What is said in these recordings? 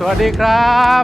สวัสดีครับ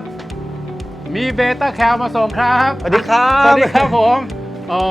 มีเบต้าแคลมาส่งครับ สวัสดีครับสวัสดีครับผมอ๋อ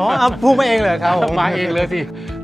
อ๋อเอาพูดมาเองเลยครับผมมาเองเลยสิ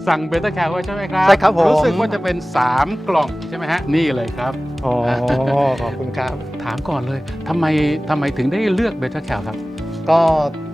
สั่งเบต้าแคลไว้ใช่ไหมครับ ใช่ครับผม รู้สึกว่าจะเป็น 3 กล่องใช่ไหมฮะ นี่เลยครับ อ๋อ ขอบคุณครับ ถามก่อนเลยทำไมทำไมถึงได้เลือกเบต้าแคลครับ ก็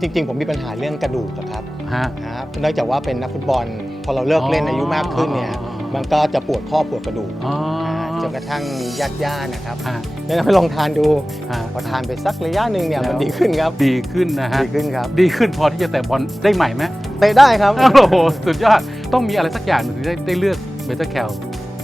จริง ๆ ผมมีปัญหาเรื่องกระดูกอะครับฮะนะครับเนื่องจากว่าเป็นนักฟุตบอล พอเราเลิกเล่นอายุมากขึ้นเนี่ยอ๋อมันก็จะปวดข้อปวดกระดูกอ๋อจน กระทั่งญาติญาติๆนะครับฮะแนะนำให้ลองทานดูฮะพอทานไปสักระยะหนึ่งเนี่ยแล้วมันดีขึ้นครับ ดีขึ้นนะฮะ ดีขึ้นครับดีขึ้นพอที่จะเตะบอลได้ใหม่ไหมเตะได้ครับ โอ้โห สุดยอด ต้องมีอะไรสักอย่างหนึ่งถึงได้ได้เลือกเบต้าแคล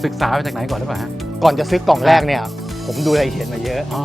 ศึกษามาจากไหนก่อนหรือเปล่าฮะ ก่อนจะซื้อกล่องแรกเนี่ย ผมดูรายละเอียดมาเยอะ อ๋อ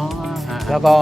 ฮะ แล้วก็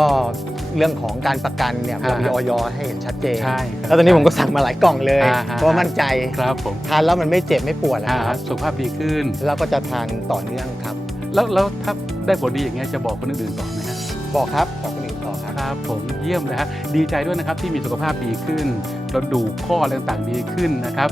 เรื่องของการประกันเนี่ยเรามีอ่าออยให้เห็นชัดเจนใช่ครับแล้วตอนนี้ผมก็สั่งมาหลายกล่องเลย อ่าฮะ เพราะว่ามั่นใจครับผมทานแล้วมันไม่เจ็บไม่ปวดนะอ่าครับ สุขภาพดีขึ้น แล้วก็จะทานต่อเนื่องครับ แล้วแล้วถ้าได้ผลดีอย่างเงี้ยจะบอกคนอื่นๆต่อไหมฮะบอกครับบอกคนอื่นต่อครับครับผมเยี่ยมเลยฮะดีใจด้วยนะครับที่มีสุขภาพดีขึ้นกระดูกข้ออะไรต่างๆดีขึ้นนะครับ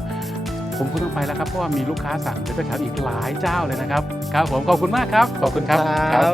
ผมคงต้องไปแล้วครับเพราะว่ามีลูกค้าสั่งเบต้าแคลอีกหลายเจ้าเลยนะครับครับผมขอบคุณมากครับขอบคุณครับ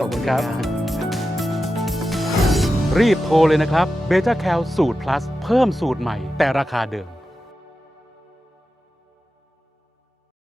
ขอบคุณครับ รีบโทรเลยนะครับเบต้าแคลสูตร plus เพิ่มสูตรใหม่แต่ราคาเดิม